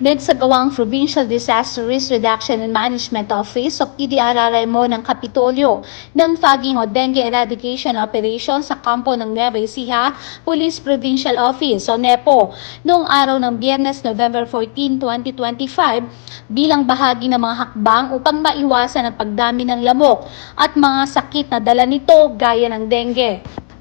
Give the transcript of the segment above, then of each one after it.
Nagsagawang Provincial Disaster Risk Reduction and Management Office o PDRRMO ng Kapitolyo ng fogging o dengue eradication operation sa kampo ng Nueva Ecija Police Provincial Office o NEPO noong araw ng Biyernes, November 14, 2025 bilang bahagi ng mga hakbang upang maiwasan ang pagdami ng lamok at mga sakit na dala nito gaya ng dengue.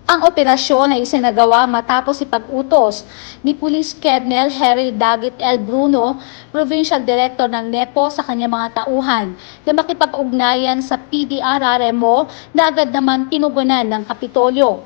Ang operasyon ay isinagawa matapos ipag-utos ni Police Colonel Harry Daggett L. Bruno, Provincial Director ng NEPO sa kanyang mga tauhan na makipag-ugnayan sa PDRRMO na agad naman tinugunan ng Kapitolyo.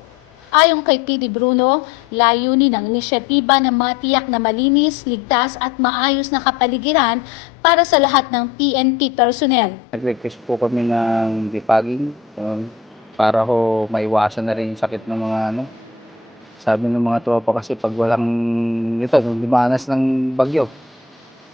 Ayon kay PD Bruno, layunin ng inisyatiba na matiyak na malinis, ligtas at maayos na kapaligiran para sa lahat ng PNP personnel. Nag-request po kami ng defogging um, para ho maiwasan na rin yung sakit ng mga ano. Sabi ng mga tropa kasi pag walang ito, nung dimanas ng bagyo,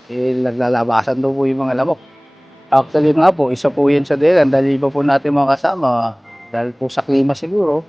eh naglalabasan daw po yung mga lamok. Actually nga po, isa po yan sa dahilan dahil iba po natin mga kasama dahil po sa klima siguro.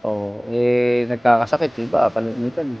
O, eh, nagkakasakit, iba, palimitan.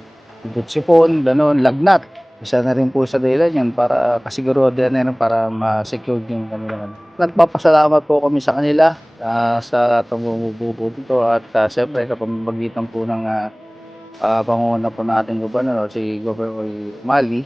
Sipon, gano'n, lagnat. Isa na rin po sa dahilan yan para kasiguro din na para ma-secure yung kanilang. Nagpapasalamat po kami sa kanila ah, sa tumumububo dito at uh, siyempre sa pamamagitan po ng uh, pangunguna po natin gobernador, si Governor Mali.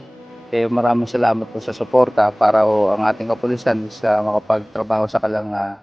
Eh, maraming salamat po sa suporta para o ang ating kapulisan sa makapagtrabaho sa kalang ah,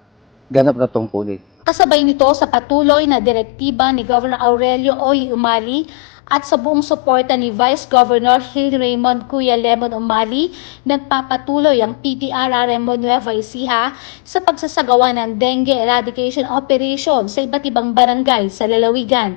ganap na tungkulin. Kasabay nito sa patuloy na direktiba ni Governor Aurelio Oy Umali at sa buong suporta ni Vice Governor Hill Raymond Kuya Lemon Umali, nagpapatuloy ang PDRRMO Nueva Ecija sa pagsasagawa ng dengue eradication operation sa iba't ibang barangay sa lalawigan.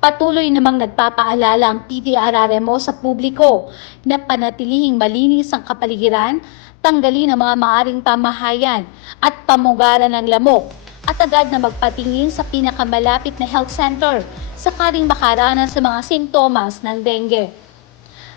Patuloy namang nagpapaalala ang PDRRMO sa publiko na panatilihing malinis ang kapaligiran, tanggalin ang mga maaring pamahayan at pamugaran ng lamok at agad na magpatingin sa pinakamalapit na health center sakaling makaranas sa mga sintomas ng dengue.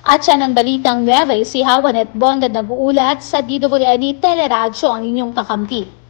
At siya ng balitang Nueva Ecija, Juanet Bonda nag-uulat sa DWI Teleradyo ang inyong kakampi.